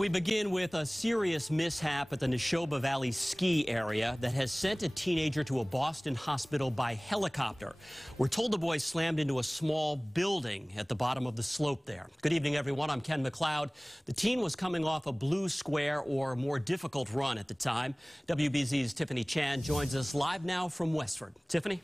We begin with a serious mishap at the Nashoba Valley ski area that has sent a teenager to a Boston hospital by helicopter. We're told the boy slammed into a small building at the bottom of the slope there. Good evening, everyone. I'm Ken McLeod. The teen was coming off a blue square or more difficult run at the time. WBZ's Tiffany Chan joins us live now from Westford. Tiffany?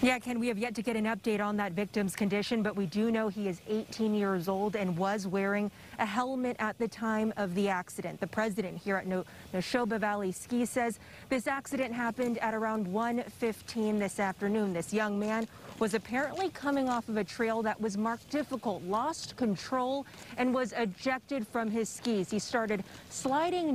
Yeah, Ken, we have yet to get an update on that victim's condition, but we do know he is 18 years old and was wearing a helmet at the time of the accident. The president here at no Nashoba Valley Ski says this accident happened at around 1.15 this afternoon. This young man was apparently coming off of a trail that was marked difficult, lost control, and was ejected from his skis. He started sliding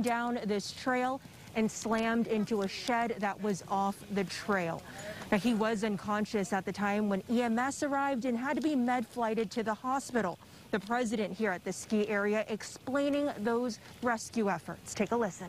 down this trail and slammed into a shed that was off the trail. Now, he was unconscious at the time when EMS arrived and had to be med flighted to the hospital. The president here at the ski area explaining those rescue efforts. Take a listen.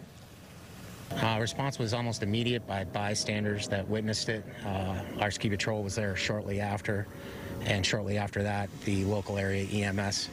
Uh, response was almost immediate by bystanders that witnessed it. Uh, our ski patrol was there shortly after, and shortly after that, the local area EMS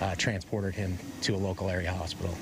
uh, transported him to a local area hospital.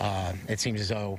Uh, it seems as though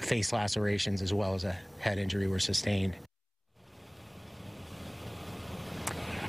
face lacerations as well as a head injury were sustained.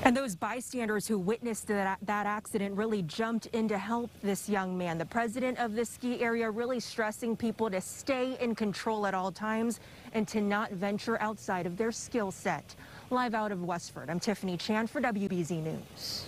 And those bystanders who witnessed that, that accident really jumped in to help this young man. The president of the ski area really stressing people to stay in control at all times and to not venture outside of their skill set. Live out of Westford, I'm Tiffany Chan for WBZ News.